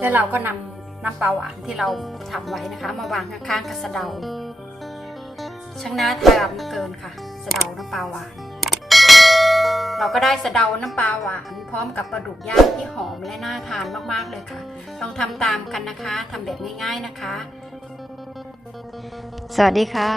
แล้วเราก็นำน้ำปลาหวานที่เราทำไว้นะคะ มาวางข้างๆกับสะเดาช่างน่าทานเกินค่ะ สะเดาน้ำปลาหวาน เราก็ได้สะเดาน้ำปลาหวาน พร้อมกับปลาดุกย่างที่หอมและน่าทานมากๆเลยค่ะ ลองทำตามกันนะคะทำแบบง่ายๆนะคะ สวัสดีค่ะ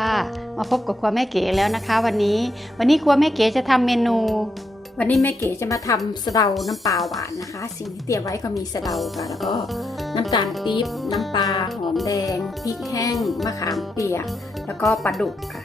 มาพบกับครัวแม่เก๋แล้วนะคะ วันนี้ วันนี้ครัวแม่เก๋จะทำเมนู วันนี้แม่เก๋จะมาทำสะเดาน้ำปลาหวานนะคะ สิ่งที่เตรียมไว้ก็มีสะเดาค่ะแล้วก็น้ำตาลปี๊บน้ำปลาหอมแดงพริกแห้งมะขามเปียก แล้วก็ปลาดุกค่ะ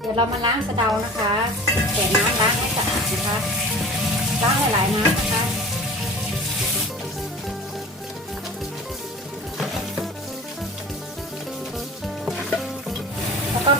เดี๋ยวเรามาล้างสะเดานะคะแก่น้ำล้างให้สะอาดนะคะล้างหลายๆน้ำนะคะ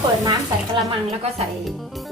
เปิดน้ำใส่กระมังแล้วก็ใส่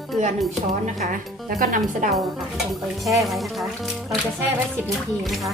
เกลือหนึ่งช้อนนะคะ แล้วก็นำสะเดาค่ะลงไปแช่ไว้นะคะ เราจะแช่ไว้ 10 นาทีนะคะ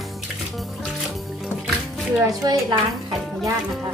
เกลือช่วยล้างไข่พยาธินะคะ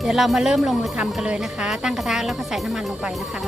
เดี๋ยวเรามาเริ่มลงมือทำกันเลยนะคะ ตั้งกระทะแล้วก็ใส่น้ำมันลงไปนะคะ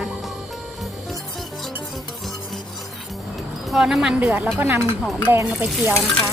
อน้ำมันเดือดแล้วก็นำหอมแดงลงไปเจียวนะคะ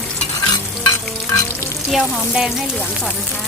เจียวหอมแดงให้เหลืองก่อนนะคะ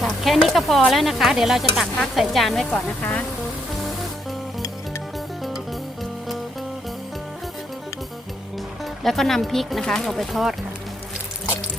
ค่ะแค่นี้ก็พอแล้วนะคะ เดี๋ยวเราจะตักพักใส่จานไว้ก่อนนะคะ แล้วก็นำพริกนะคะลงไปทอดค่ะ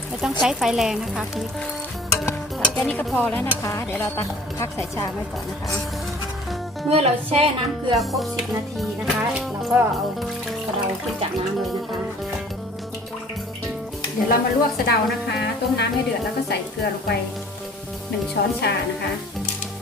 ไม่ต้องใช้ไฟแรงนะคะพริกแค่นี้ก็พอแล้วนะคะ เดี๋ยวเราตักพักใส่ชามไว้ก่อนนะคะ เมื่อเราแช่น้ำเกลือครบ 10 นาทีนะคะ เราก็เอาสะเดาขึ้นจากน้ำเลยนะคะ เดี๋ยวเรามาลวกสะเดานะคะ ต้มน้ำให้เดือดแล้วก็ใส่เกลือลงไปหนึ่งช้อนชานะคะ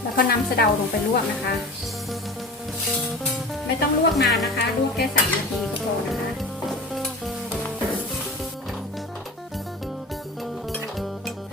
แล้วก็นำสะเดาลงไปลวกนะคะ ไม่ต้องลวกนานนะคะ ลวกแค่สามนาทีก็พอนะคะ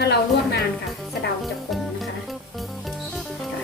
ถ้าเราลวกนานค่ะสะเดาจะขมนะคะ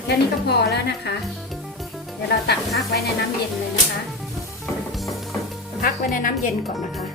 แค่นี้ก็พอแล้วนะคะ เดี๋ยวเราตักพักไว้ในน้ำเย็นเลยนะคะ พักไว้ในน้ำเย็นก่อนนะคะ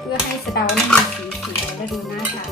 เพื่อให้สะเดาไม่มีสีเขียวและดูน่าทาน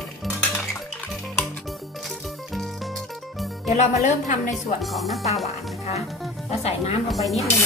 เดี๋ยวเรามาเริ่มทำในส่วนของน้ำปลาหวานนะคะเราใส่น้ำลงไปนิดนึง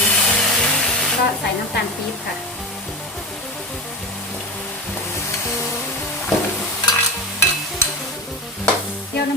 ก็ใส่น้ำตาลปี๊บค่ะ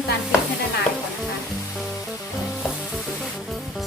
ำตาลปี๊บให้ละลายก่อนนะคะ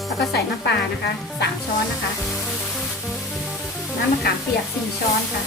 แล้วก็ใส่น้ำปลานะคะสามช้อนนะคะ น้ำมะขามเปียกสี่ช้อนค่ะ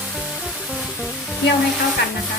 เคี่ยวให้เข้ากันนะคะ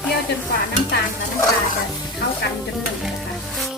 เคี่ยวจนกว่าน้ำตาลกับน้ำปลาจะเข้ากันจนหนึ่งเลยค่ะ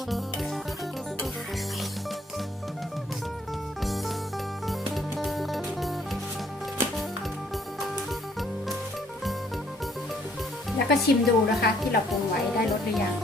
แล้วก็ชิมดูนะคะ ที่เราปรุงไว้ได้รสหรือยัง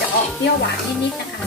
จะออกเปรี้ยวหวานนิดๆนะคะ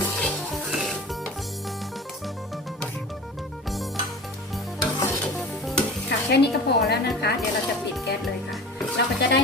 ค่ะแค่นี้ก็พอแล้วนะคะ เดี๋ยวเราจะปิดแก๊สเลยค่ะ เราก็จะได้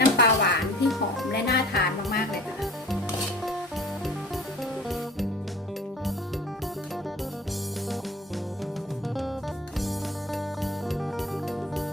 น้ำปลาหวานที่หอมและน่าทานมากๆเลย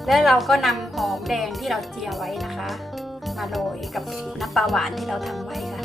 และเราก็นำหอมแดงที่เราเจียไว้นะคะ มาโรยกับน้ำปลาหวานที่เราทำไว้ค่ะ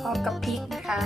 พร้อมกับพริกนะคะ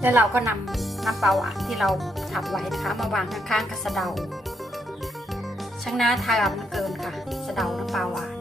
แล้วเราก็นำน้ำปลาหวานที่เราทำไว้นะคะ มาวางข้างๆกับสะเดาช่างน่าทานเกินค่ะ สะเดาน้ำปลาหวาน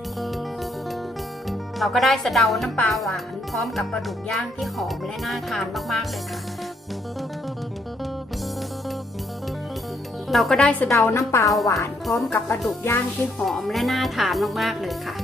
เราก็ได้สะเดาน้ำปลาหวาน พร้อมกับปลาดุกย่างที่หอมและน่าทานมากๆเลยค่ะ เราก็ได้สะเดาน้ำปลาหวาน พร้อมกับปลาดุกย่างที่หอมและน่าทานมากๆเลยค่ะ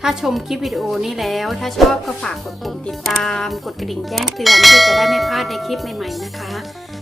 ถ้าชมคลิปวิดีโอนี้แล้ว ถ้าชอบก็ฝากกดปุ่มติดตาม กดกระดิ่งแจ้งเตือนเพื่อจะได้ไม่พลาดในคลิปใหม่ๆนะคะ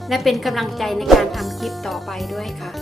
และเป็นกำลังใจในการทำคลิปต่อไปด้วยค่ะ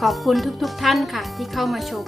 ขอบคุณทุกๆท่านค่ะ ที่เข้ามาชม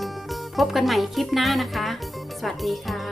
พบกันใหม่คลิปหน้านะคะ สวัสดีค่ะ